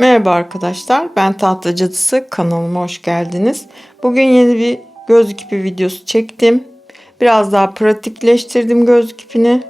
Merhaba arkadaşlar, ben Tahta Cadısı kanalıma hoş geldiniz. Bugün yeni bir gözlük ipi videosu çektim. Biraz daha pratikleştirdim gözlük ipini.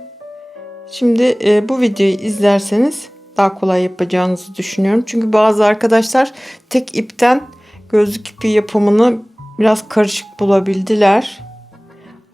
Şimdi e, bu videoyu izlerseniz daha kolay yapacağınızı düşünüyorum. Çünkü bazı arkadaşlar tek ipten gözlük ipi yapımını biraz karışık bulabildiler.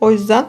O yüzden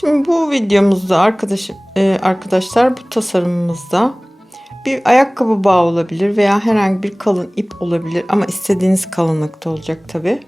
şimdi bu videomuzda arkadaş, e, arkadaşlar bu tasarımımızda bir ayakkabı bağı olabilir veya herhangi bir kalın ip olabilir ama istediğiniz kalınlıkta olacak tabi.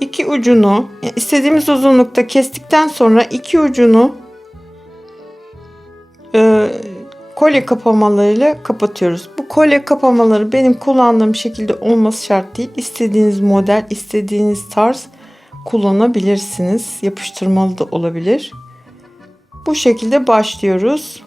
İki ucunu istediğimiz uzunlukta kestikten sonra iki ucunu e, kolye kapamalarıyla kapatıyoruz. Bu kolye kapamaları benim kullandığım şekilde olması şart değil. İstediğiniz model, istediğiniz tarz kullanabilirsiniz. Yapıştırmalı da olabilir. Bu şekilde başlıyoruz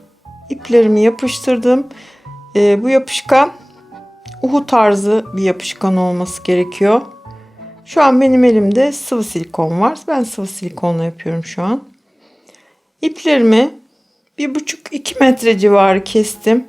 iplerimi yapıştırdım. E, bu yapışkan uhu tarzı bir yapışkan olması gerekiyor. Şu an benim elimde sıvı silikon var. Ben sıvı silikonla yapıyorum şu an. İplerimi bir buçuk iki metre civarı kestim.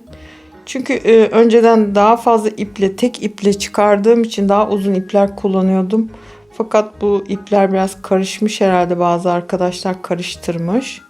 Çünkü e, önceden daha fazla iple tek iple çıkardığım için daha uzun ipler kullanıyordum. Fakat bu ipler biraz karışmış herhalde bazı arkadaşlar karıştırmış.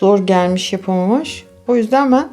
Zor gelmiş yapamamış. O yüzden ben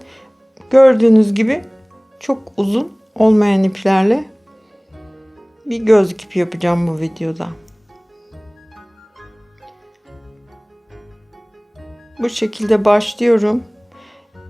gördüğünüz gibi çok uzun olmayan iplerle bir gözlük ipi yapacağım bu videoda. Bu şekilde başlıyorum.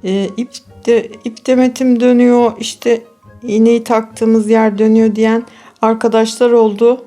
Ee, ip, de, ip demetim dönüyor. İşte iğneyi taktığımız yer dönüyor diyen arkadaşlar oldu.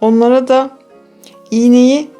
Onlara da iğneyi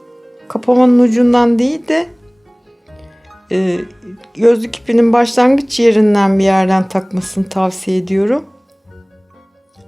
kapamanın ucundan değil de e, gözlük ipinin başlangıç yerinden bir yerden takmasını tavsiye ediyorum.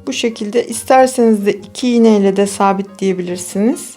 Bu şekilde isterseniz de iki iğneyle de sabitleyebilirsiniz.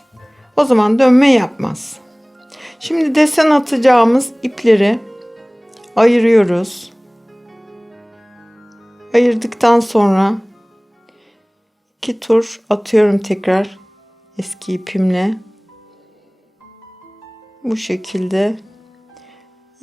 O zaman dönme yapmaz. Şimdi desen atacağımız ipleri ayırıyoruz. Ayırdıktan sonra iki tur atıyorum tekrar eski ipimle. Bu şekilde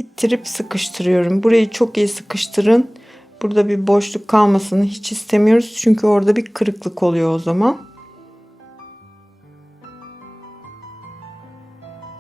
ittirip sıkıştırıyorum. Burayı çok iyi sıkıştırın. Burada bir boşluk kalmasını hiç istemiyoruz. Çünkü orada bir kırıklık oluyor o zaman.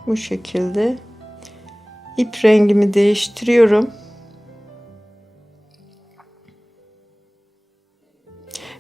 Bu şekilde ip rengimi değiştiriyorum.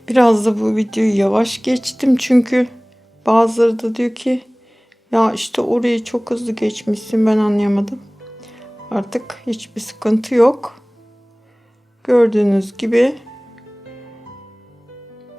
Biraz da bu videoyu yavaş geçtim çünkü bazıları da diyor ki ya işte orayı çok hızlı geçmişsin ben anlayamadım. Artık hiçbir sıkıntı yok. Gördüğünüz gibi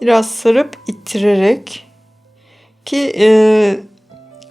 biraz sarıp ittirerek ki e,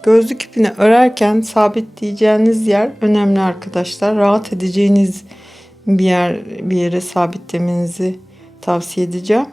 gözlük ipini örerken sabitleyeceğiniz yer önemli arkadaşlar. Rahat edeceğiniz bir yer bir yere sabitlemenizi tavsiye edeceğim.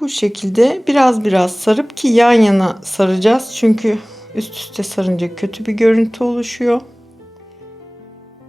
Bu şekilde biraz biraz sarıp ki yan yana saracağız. Çünkü Üst üste sarınca kötü bir görüntü oluşuyor.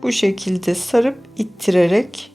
Bu şekilde sarıp ittirerek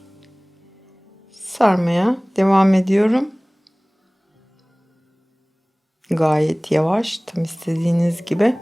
sarmaya devam ediyorum. Gayet yavaş, tam istediğiniz gibi.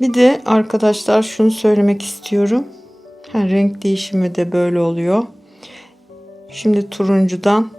Bir de arkadaşlar şunu söylemek istiyorum. Ha, renk değişimi de böyle oluyor. Şimdi turuncudan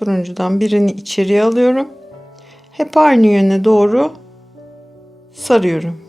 turuncudan birini içeriye alıyorum. Hep aynı yöne doğru sarıyorum.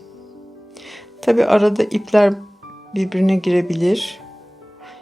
Tabi arada ipler birbirine girebilir.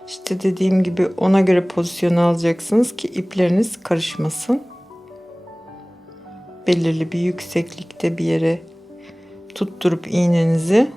İşte dediğim gibi ona göre pozisyon alacaksınız ki ipleriniz karışmasın. Belirli bir yükseklikte bir yere tutturup iğnenizi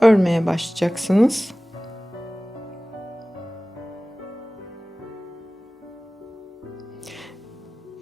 örmeye başlayacaksınız.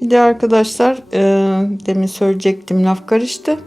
Bir de arkadaşlar e, demin söyleyecektim laf karıştı.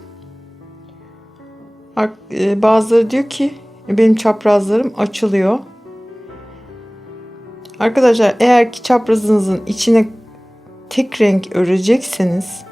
E, bazıları diyor ki benim çaprazlarım açılıyor. Arkadaşlar eğer ki çaprazınızın içine tek renk örecekseniz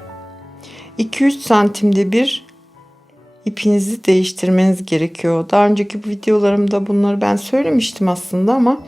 2-3 santimde bir ipinizi değiştirmeniz gerekiyor. Daha önceki videolarımda bunları ben söylemiştim aslında ama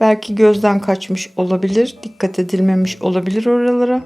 belki gözden kaçmış olabilir, dikkat edilmemiş olabilir oralara.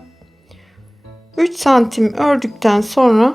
3 santim ördükten sonra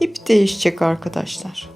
İp değişecek arkadaşlar.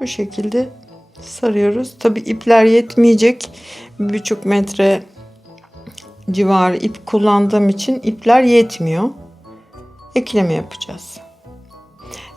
Bu şekilde sarıyoruz. Tabi ipler yetmeyecek. Bir buçuk metre civarı ip kullandığım için ipler yetmiyor. Ekleme yapacağız.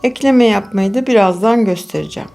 Ekleme yapmayı da birazdan göstereceğim.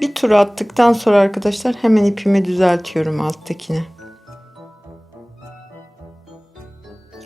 Bir tur attıktan sonra arkadaşlar hemen ipimi düzeltiyorum alttakini.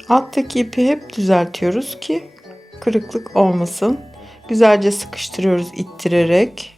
Alttaki ipi hep düzeltiyoruz ki kırıklık olmasın. Güzelce sıkıştırıyoruz ittirerek.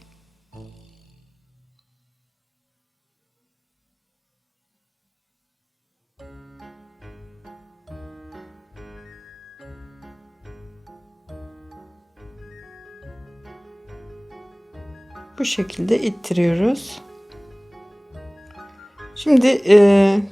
Bu şekilde ittiriyoruz. Şimdi e,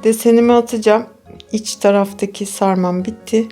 desenimi atacağım. İç taraftaki sarmam bitti.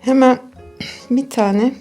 Hemen bir tane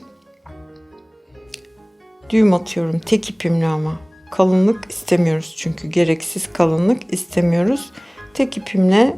düğüm atıyorum. Tek ipimle ama. Kalınlık istemiyoruz çünkü gereksiz kalınlık istemiyoruz. Tek ipimle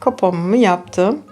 kapamamı yaptım.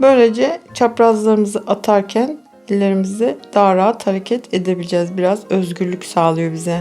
Böylece çaprazlarımızı atarken ellerimizi daha rahat hareket edebileceğiz. Biraz özgürlük sağlıyor bize.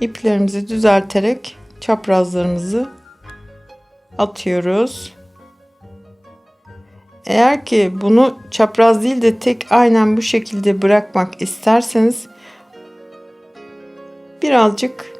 İplerimizi düzelterek çaprazlarımızı atıyoruz. Eğer ki bunu çapraz değil de tek aynen bu şekilde bırakmak isterseniz birazcık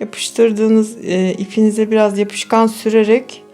yapıştırdığınız e, ipinize biraz yapışkan sürerek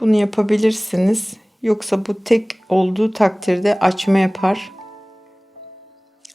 bunu yapabilirsiniz. Yoksa bu tek olduğu takdirde açma yapar.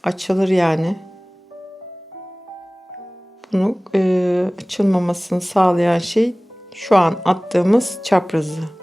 Açılır yani. Bunu e, açılmamasını sağlayan şey şu an attığımız çaprazı.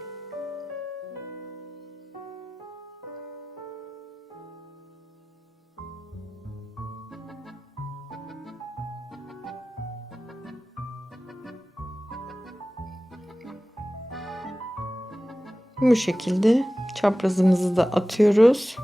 Bu şekilde çaprazımızı da atıyoruz.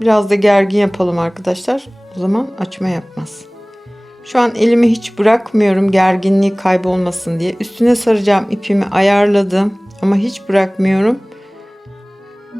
Biraz da gergin yapalım arkadaşlar. O zaman açma yapmaz. Şu an elimi hiç bırakmıyorum gerginliği kaybolmasın diye. Üstüne saracağım ipimi ayarladım ama hiç bırakmıyorum.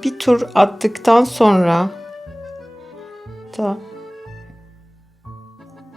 Bir tur attıktan sonra da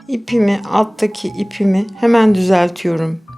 ipimi alttaki ipimi hemen düzeltiyorum.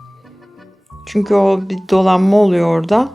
Çünkü o bir dolanma oluyor orada.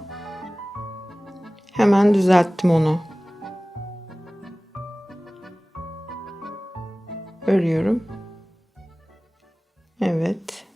Hemen düzelttim onu. Örüyorum. Evet.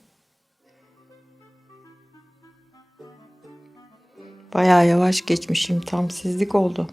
Bayağı yavaş geçmişim. Tam sizlik oldu.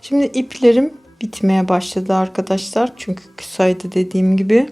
Şimdi iplerim bitmeye başladı arkadaşlar. Çünkü kısaydı dediğim gibi.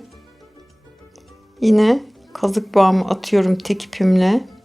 Yine kazık bağımı atıyorum tek ipimle.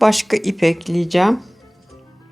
Başka ip ekleyeceğim.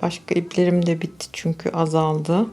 Başka iplerim de bitti çünkü azaldı.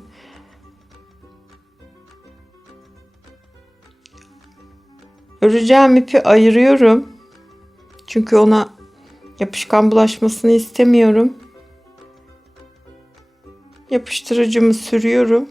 Öreceğim ipi ayırıyorum. Çünkü ona yapışkan bulaşmasını istemiyorum. Yapıştırıcımı sürüyorum.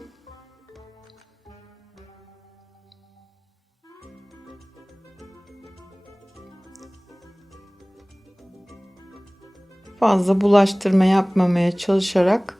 Fazla bulaştırma yapmamaya çalışarak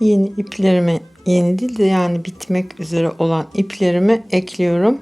yeni iplerimi yeni değil de yani bitmek üzere olan iplerimi ekliyorum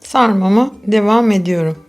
sarmama devam ediyorum.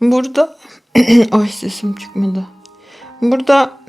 Burada ay sesim çıkmadı. Burada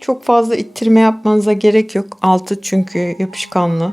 çok fazla ittirme yapmanıza gerek yok. Altı çünkü yapışkanlı.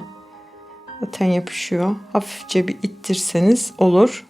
Zaten yapışıyor. Hafifçe bir ittirseniz olur.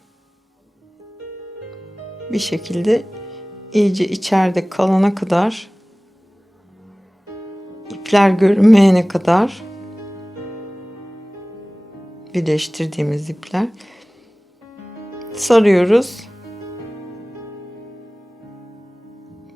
Bir şekilde iyice içeride kalana kadar ipler görünmeyene kadar birleştirdiğimiz ipler sarıyoruz.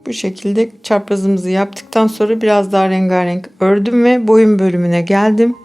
Bu şekilde çaprazımızı yaptıktan sonra biraz daha rengarenk ördüm ve boyun bölümüne geldim.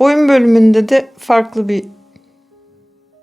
Boyun bölümünde de farklı bir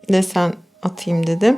desen atayım dedim.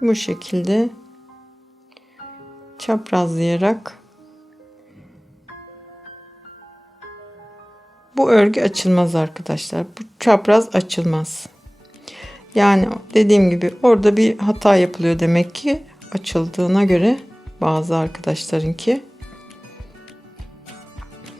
Bu şekilde çaprazlayarak bu örgü açılmaz arkadaşlar. Bu çapraz açılmaz. Yani dediğim gibi orada bir hata yapılıyor demek ki açıldığına göre bazı arkadaşlarınki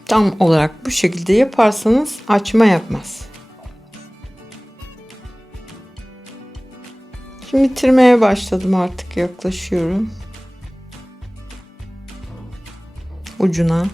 tam olarak bu şekilde yaparsanız açma yapmaz. Şimdi bitirmeye başladım artık yaklaşıyorum. Ucuna.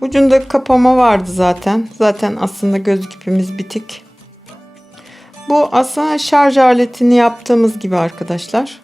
Ucunda kapama vardı zaten. Zaten aslında gözlük ipimiz bitik. Bu aslında şarj aletini yaptığımız gibi arkadaşlar.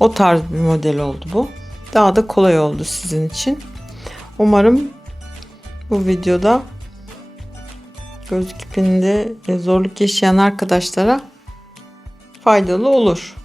O tarz bir model oldu bu. Daha da kolay oldu sizin için. Umarım bu videoda gözlük ipinde zorluk yaşayan arkadaşlara faydalı olur.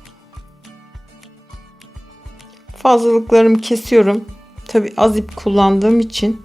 Fazlalıklarımı kesiyorum. Tabi az ip kullandığım için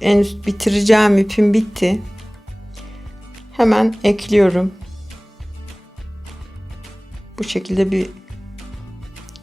en üst bitireceğim ipim bitti. Hemen ekliyorum. Bu şekilde bir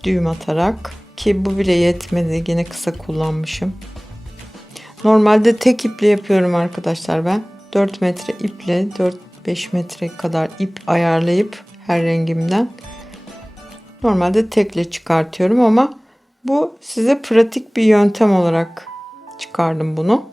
düğüm atarak ki bu bile yetmedi. Yine kısa kullanmışım. Normalde tek iple yapıyorum arkadaşlar ben. 4 metre iple 4-5 metre kadar ip ayarlayıp her rengimden normalde tekle çıkartıyorum ama bu size pratik bir yöntem olarak çıkardım bunu.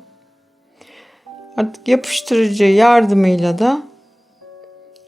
Artık yapıştırıcı yardımıyla da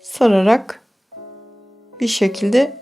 sararak bir şekilde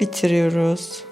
bitiriyoruz.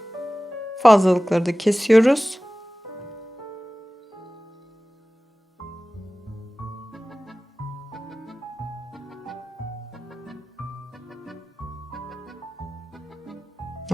Fazlalıkları da kesiyoruz.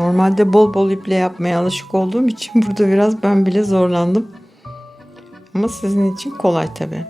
Normalde bol bol iple yapmaya alışık olduğum için burada biraz ben bile zorlandım. Ama sizin için kolay tabi.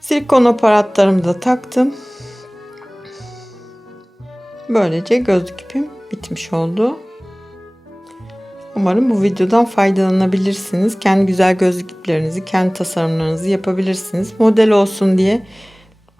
Silikon aparatlarımı da taktım. Böylece gözlük ipim bitmiş oldu. Umarım bu videodan faydalanabilirsiniz. Kendi güzel gözlük iplerinizi, kendi tasarımlarınızı yapabilirsiniz. Model olsun diye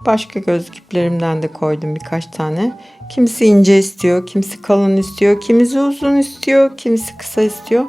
başka gözlük iplerimden de koydum birkaç tane. Kimisi ince istiyor, kimisi kalın istiyor, kimisi uzun istiyor, kimisi kısa istiyor.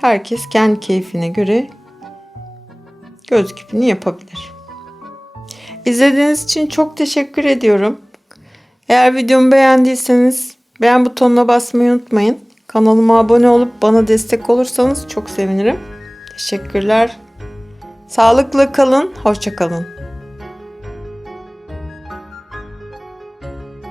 Herkes kendi keyfine göre gözlük ipini yapabilir. İzlediğiniz için çok teşekkür ediyorum. Eğer videomu beğendiyseniz beğen butonuna basmayı unutmayın. Kanalıma abone olup bana destek olursanız çok sevinirim. Teşekkürler. Sağlıklı kalın, hoşça kalın.